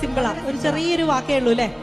സിമ്പിളാ ഒരു ചെറിയൊരു വാക്കേ ഉള്ളൂ അല്ലേ?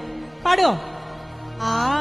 പാടുവോ? ആ.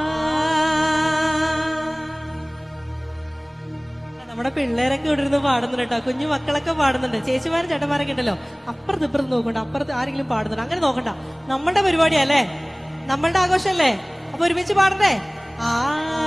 നമ്മുടെ പിള്ളേരൊക്കെ ഇവിടെ ഇരുന്ന് പാടുന്നുണ്ട് കേട്ടോ. കുഞ്ഞു മക്കളൊക്കെ പാടുന്നുണ്ട്. ചേച്ചിമാരും ചേട്ടന്മാരൊക്കെ ഉണ്ടല്ലോ. അപ്പുറത്ത് ഇപ്പുറത്ത് നോക്കണ്ട. അപ്പുറത്ത് ആരെങ്കിലും പാടുന്നുണ്ട്. അങ്ങനെ നോക്കണ്ട. നമ്മളുടെ പരിപാടിയല്ലേ നമ്മളുടെ ആഘോഷമല്ലേ? അപ്പൊ ഒരുമിച്ച് പാടണ്ടേ? ആ.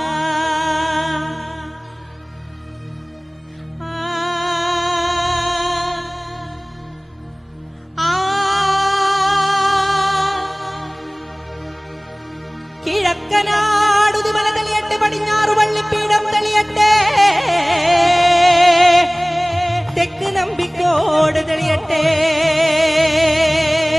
തെളിയട്ടെ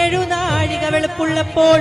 ഏഴുനാഴിക വെളുപ്പുള്ളപ്പോൾ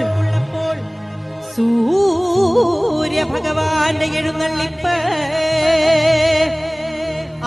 സൂര്യ ഭഗവാന്റെ എഴുന്നള്ളിപ്പ്.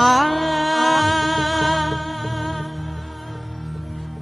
ആ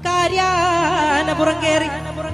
കാര്യാനപുറം കയറി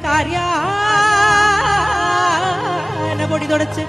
കാര്യാന പൊടി തുടച്ച്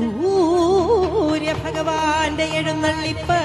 സൂര്യ ഭഗവാന്റെ എഴുന്നള്ളിപ്പ്.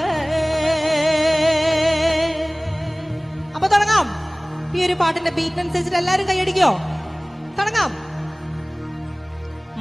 അപ്പൊ തുടങ്ങാം. ഈ ഒരു പാട്ടിന്റെ ബീറ്റ് അനുസരിച്ചിട്ട് എല്ലാരും കൈയടിക്കോ? തുടങ്ങാം.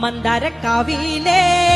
മന്ദാരക്കാവിലെ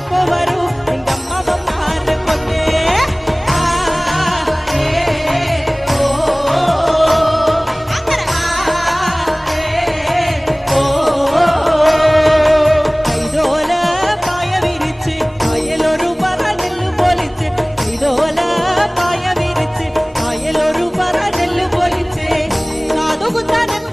எப்போ வரும் எங்க அம்மாவும் மாறும்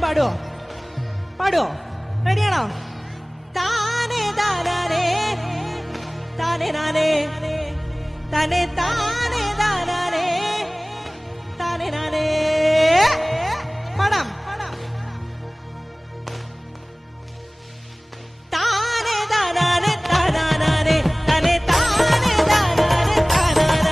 എല്ലാരും പാടുവോ പാടുവോ റെഡിയാണോ താനേ താനേ താനേ താനേ താനേ താ